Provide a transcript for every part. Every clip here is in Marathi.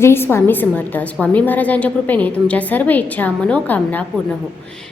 श्री स्वामी समर्थ. स्वामी महाराजांच्या कृपेने तुमच्या सर्व इच्छा मनोकामना पूर्ण हो.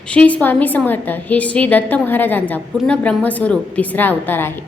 श्री स्वामी समर्थ हे श्री दत्त महाराजांचा पूर्ण ब्रह्मस्वरूप तिसरा अवतार आहे.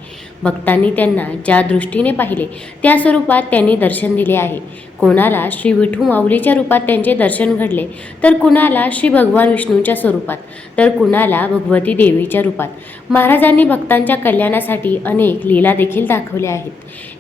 भक्तांनी त्यांना ज्या दृष्टीने पाहिले त्या स्वरूपात त्यांनी दर्शन दिले आहे. कोणाला श्री विठू माऊलीच्या रूपात त्यांचे दर्शन घडले तर कुणाला श्री भगवान विष्णूंच्या स्वरूपात तर कुणाला भगवती देवीच्या रूपात. महाराजांनी भक्तांच्या कल्याणासाठी अनेक लीला देखील दाखवल्या आहेत.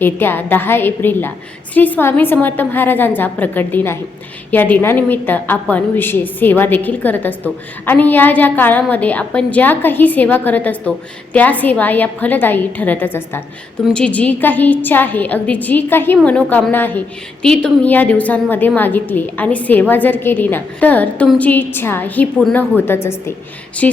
येत्या दहा एप्रिलला श्री स्वामी समर्थ महाराजांचा प्रकट दिन आहे. या दिनानिमित्त आपण विशेष सेवा देखील करत असतो आणि या ज्या काळामध्ये आपण ज्या काही सेवा करत असतो त्या सेवा या फलदायी ठरत ठरतच असतात. तुमची जी काही इच्छा आहे अगदी जी काही मनोकामना आहे ती तुम्ही या दिवसांमध्ये मागितली आणि सेवा जर केली ना तर तुमची इच्छा ही पूर्ण होतच असते. श्री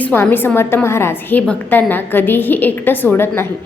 स्वामी समर्थ महाराज हे भक्तांना कधीही एकटं सोडत नाही.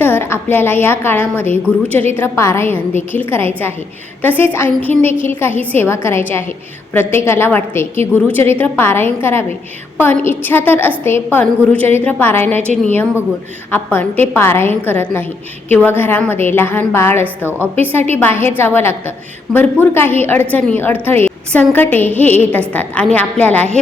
तर आपल्याला या काळामध्ये गुरुचरित्र पारायण देखील करायचं आहे. तसेच आणखीन देखील काही सेवा करायच्या आहे. प्रत्येकाला वाटते की गुरुचरित्र पारायण करावे. पण इच्छा तर असते पण गुरुचरित्र पारायणाचे नियम बघून आपण ते पारायण करत नाही. किंवा घरामध्ये लहान बाळ असतं ऑफिससाठी बाहेर जावं लागतं. भरपूर काही अडचणी अडथळे संकटे हे येत असतात आणि आपल्याला हे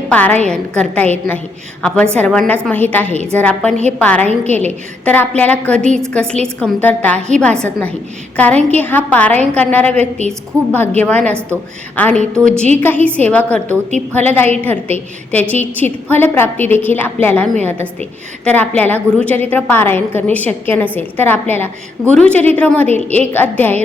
पारायण करता येत नाही. आपण सर्वांनाच माहीत आहे जर आपण हे पारायण केले तर आपल्याला कधीच कसलीच कमतरता ही भासत नाही. कारण की हा पारायण करणारा व्यक्तीच खूप भाग्यवान असतो आणि तो जी काही सेवा करतो ती फलदायी ठरते. त्याची इच्छित फलप्राप्ती देखील आपल्याला मिळत असते. तर आपल्याला गुरुचरित्र पारायण करणे शक्य नसेल तर आपल्याला गुरुचरित्रमधील एक अध्याय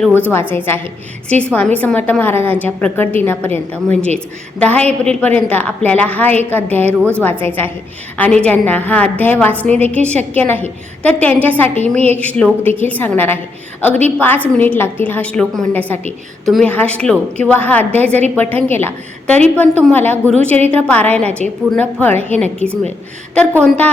रोज वाचायचा आहे. श्री स्वामी समर्थ महाराजांच्या प्रकट दिनापर्यंत. म्हणजेच दहा एप्रिलपर्यंत आपल्याला हा एक अध्याय रोज वाचायचा आहे. आणि ज्यांना हा अध्याय वाचणे देखील शक्य नाही तर त्यांच्यासाठी मी एक श्लोक देखील सांगणार आहे. अगदी पाच मिनिट लागतील हा श्लोक म्हणण्यासाठी. तुम्ही हा श्लोक किंवा हा अध्याय जरी पठण केला तरी पण तुम्हाला गुरुचरित्र पारायणाचे पूर्ण फळ हे नक्कीच मिळेल. तर कोणता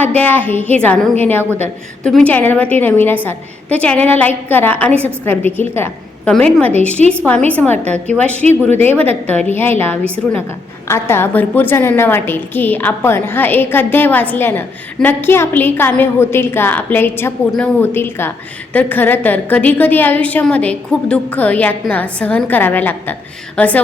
अध्याय आहे हे जाणून घेण्या अगोदर तुम्ही चॅनलवरती नवीन असाल तर चॅनलला लाईक करा आणि सबस्क्राईब देखील करा. कमेंटमध्ये श्री स्वामी समर्थ किंवा श्री गुरुदेव दत्त लिहायला विसरू नका. आता भरपूर जणांना वाटेल की आपण हा एक अध्याय वाचल्यानं नक्की आपली कामे होतील का? आपल्या इच्छा पूर्ण होतील का? तर खरं तर कधी कधी आयुष्यामध्ये खूप दुःख यातना सहन कराव्या लागतात. असं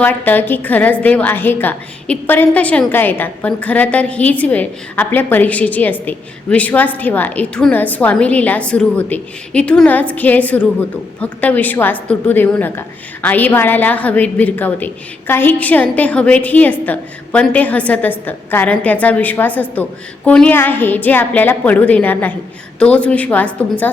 वाटतं की खरंच देव आहे का? इथपर्यंत शंका येतात पण खरं तर हीच वेळ आपल्या परीक्षेची असते. विश्वास ठेवा इथूनच स्वामी लीला सुरू होते. इथूनच खेळ सुरू होतो. फक्त विश्वास तुटू देऊ नका. आई बाळाला हवेत भिरकावते. काही क्षण ते हवेतही असतं पण ते हसत असतं कारण त्याचा विश्वास असतो. कोणी आहे जे आपल्याला पडू देणार नाही. तोच विश्वास तुमचा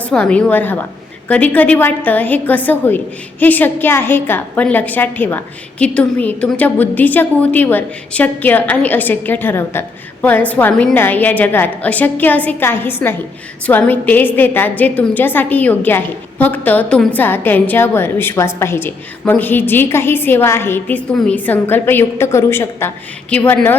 स्वामींवर हवा. कधी कधी वाटतं हे कसं होईल? हे शक्य आहे का? पण लक्षात ठेवा की तुम्ही तुमच्या बुद्धीच्या कुवतीवर शक्य आणि अशक्य ठरवतात. पण स्वामींना या जगात अशक्य असे काहीच नाही. स्वामी तेच देतात जे तुमच्यासाठी योग्य आहे. फक्त तुमचा त्यांच्यावर विश्वास पाहिजे. मग ही जी काही सेवा आहे तीच तुम्ही संकल्पयुक्त करू शकता किंवा न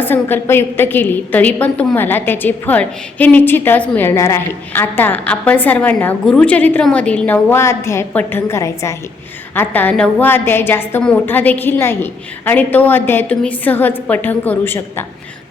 संकल्पयुक्त केली तरी पण तुम्हाला त्याचे फळ हे निश्चितच मिळणार आहे. आता आपण सर्वांना गुरुचरित्रमधील नववा अध्याय पठण करायचा आहे. आता नववा अध्याय जास्त मोठा देखील नाही आणि तो अध्याय तुम्ही सहज पठण करू शकता.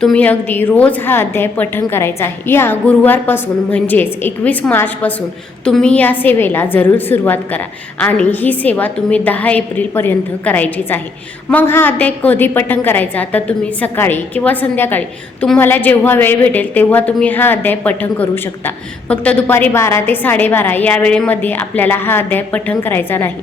तुम्ही अगदी रोज हा अध्याय पठण करायचा आहे. या गुरुवारपासून म्हणजेच एकवीस मार्चपासून तुम्ही या सेवेला जरूर सुरुवात करा आणि ही सेवा तुम्ही दहा एप्रिलपर्यंत करायचीच आहे. मग हा अध्याय कधी पठण करायचा? तर तुम्ही सकाळी किंवा संध्याकाळी. तुम्हाला जेव्हा वेळ भेटेल तेव्हा तुम्ही हा अध्याय पठण करू शकता. फक्त दुपारी बारा ते साडेबारा या वेळेमध्ये आपल्याला हा अध्याय पठण करायचा नाही.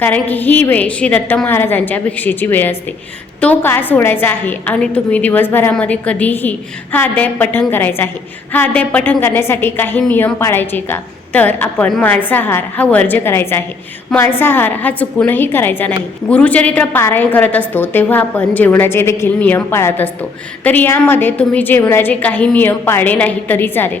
कारण की ही वेळ श्री दत्त महाराजांच्या भिक्षेची वेळ असते. तो काळ सोडायचा आहे? आणि तुम्ही दिवसभरामध्ये कधीही हा अध्याय पठण करायचा आहे. हा अध्याय पठण करण्यासाठी काही नियम पाळायचे का? तर आपण मांसाहार हा वर्ज्य करायचा आहे. मांसाहार हा चुकूनही करायचा नाही. गुरुचरित्र पारायण करत असतो तेव्हा आपण जेवणाचे देखील नियम पाळत असतो. तर यामध्ये तुम्ही जेवणाचे काही नियम पाळले नाही तरी चालेल.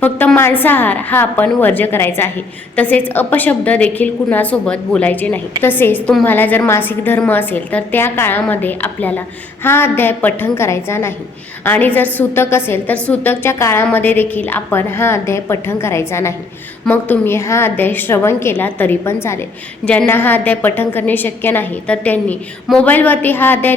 फक्त मांसाहार हा आपण वर्ज्य करायचा आहे. तसेच अपशब्द देखील कुणासोबत बोलायचे नाही. तसेच तुम्हाला जर मासिक धर्म असेल तर त्या काळामध्ये आपल्याला हा अध्याय पठण करायचा नाही. आणि जर सूतक असेल तर सूतकच्या काळामध्ये देखील आपण हा अध्याय पठण करायचा नाही. मग तुम्ही हा अध्याय श्रवण केला तरी पण चालेल. ज्यांना हा अध्याय पठण करणे शक्य नाही तर त्यांनी मोबाईलवरती हा अध्याय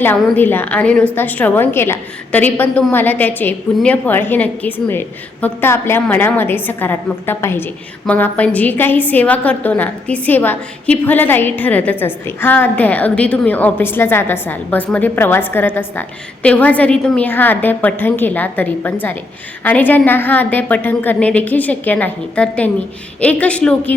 लावून दिला आणि नुसता श्रवण केला तरी पण तुम्हाला त्याचे पुण्यफळ हे नक्कीच मिळेल. फक्त आपल्या मनामध्ये सकारात्मकता पाहिजे. मग आपण जी काही सेवा करतो ना ती सेवा ही फलदायी ठरतच असते. हा अध्याय अगदी तुम्ही ऑफिसला जात असाल बसमध्ये प्रवास करत असाल तेव्हा जरी तुम्ही हा अध्याय पठण केला तरी पण चालेल. आणि ज्यांना हा अध्याय पठण करणे देखील शक्य नाही तर त्यांनी एक श्लोकी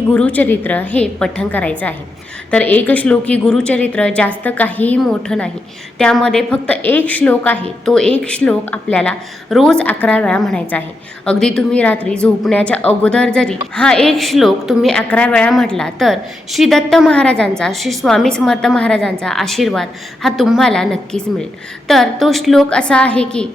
गुरुचरित्र हे पठण करायचं आहे. तर एक श्लोकी गुरुचरित्र जास्त काहीही मोठं नाही. त्यामध्ये फक्त एक श्लोक आहे. तो एक श्लोक आपल्याला रोज अकरा वेळा म्हणायचा आहे. अगदी तुम्ही रात्री झोपण्याच्या अगोदर जरी हा एक श्लोक तुम्ही अकरा वेळा म्हटला तर श्री दत्त महाराजांचा श्री स्वामी समर्थ महाराजांचा आशीर्वाद हा तुम्हाला नक्कीच मिळेल. तर तो श्लोक असा आहे की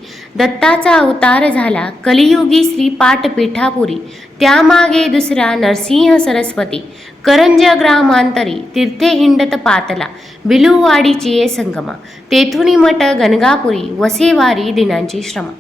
दत्ताचा अवतार झाला कलियुगी श्री पाठपीठापुरी त्यामागे दुसरा नरसिंह सरस्वती करंज ग्रामांतरी तीर्थे हिंडत पातला बिलुवाडीची संगमा तेथुनी मठ गणगापुरी वसेवारी दिनांची श्रमा.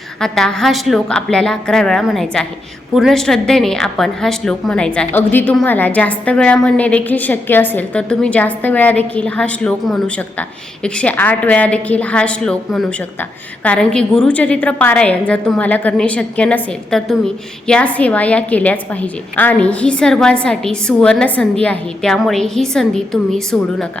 आता हा श्लोक आपल्याला अकरा वेळा म्हणायचा आहे. पूर्ण श्रद्धेने आपण हा श्लोक म्हणायचा आहे. अगदी तुम्हाला जास्त वेळा म्हणणे देखील शक्य असेल तर तुम्ही जास्त वेळा देखील हा श्लोक म्हणू शकता. एकशे आठ वेळा देखील हा श्लोक म्हणू शकता. कारण की गुरुचरित्र पारायण जर तुम्हाला करणे शक्य नसेल तर तुम्ही या सेवा या केल्याच पाहिजे. आणि ही सर्वांसाठी सुवर्ण संधी आहे त्यामुळे ही संधी तुम्ही सोडू नका.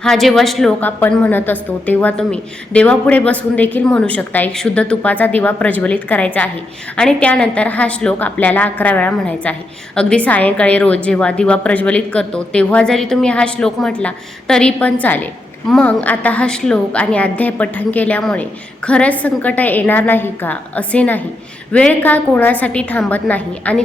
हा जेव्हा श्लोक आपण म्हणत असतो तेव्हा तुम्ही देवापुढे बसून देखील म्हणू शकता. एक शुद्ध तुपाचा दिवा प्र प्रज्वलित करायचा आहे. आणि त्यानंतर हा श्लोक आपल्याला अकरा वेळा म्हणायचा आहे. अगदी सायंकाळी रोज जेव्हा दिवा प्रज्वलित करतो तेव्हा जरी तुम्ही हा श्लोक म्हटला तरी पण चालेल. मग आता हा श्लोक आणि अध्याय पठण केल्यामुळे खरंच संकट येणार नाही का? असे नाही. वेळ काळ कोणासाठी थांबत नाही आणि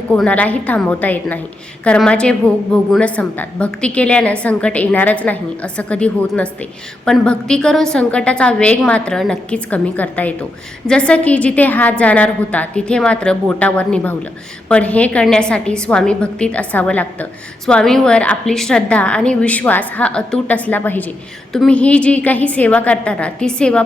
कोणालाही थांबवता येत नाही. कर्माचे भोग भोगूनच संपतात. भक्ती केल्यानं संकट येणारच नाही असं कधी होत नसते. पण भक्ती करून संकटाचा वेग मात्र नक्कीच कमी करता येतो. जसं की जिथे हात जाणार होता तिथे मात्र बोटावर निभावलं. पण हे करण्यासाठी स्वामी भक्तीत असावं लागतं. स्वामीवर आपली श्रद्धा आणि विश्वास हा अतूट असला पाहिजे. तुम्ही तुम्ही ही जी काही सेवा करताना ती सेवा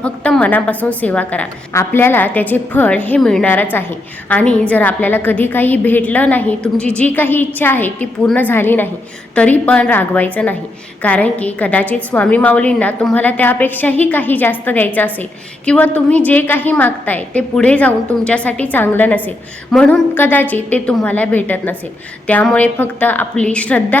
फक्त मनापासून सेवा करा. आपल्याला त्याचे फळ हे मिळणारच आहे. आणि जर आपल्याला कधी काही भेटलं नाही तुमची जी काही इच्छा आहे ती पूर्ण झाली नाही तरी पण रागवायचं नाही. कारण की कदाचित स्वामी माऊलींना तुम्हाला त्यापेक्षाही काही जास्त द्यायचं असेल किंवा तुम्ही जे काही मागताय ते पुढे जाऊन तुमच्यासाठी चांगलं नसेल म्हणून कदाचित ते तुम्हाला भेटत नसेल. त्यामुळे फक्त आपली श्रद्धा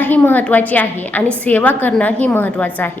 ही महत्त्वाची आहे आणि सेवा करणं ही महत्त्वाचं आहे.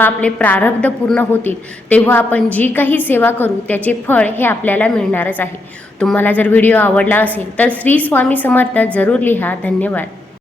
जेव्हा आपले प्रारब्ध पूर्ण होतील तेव्हा आपण जी काही सेवा करू त्याचे फळ हे आपल्याला मिळणारच आहे. तुम्हाला जर व्हिडिओ आवडला असेल तर श्री स्वामी समर्थ जरूर लिहा. धन्यवाद.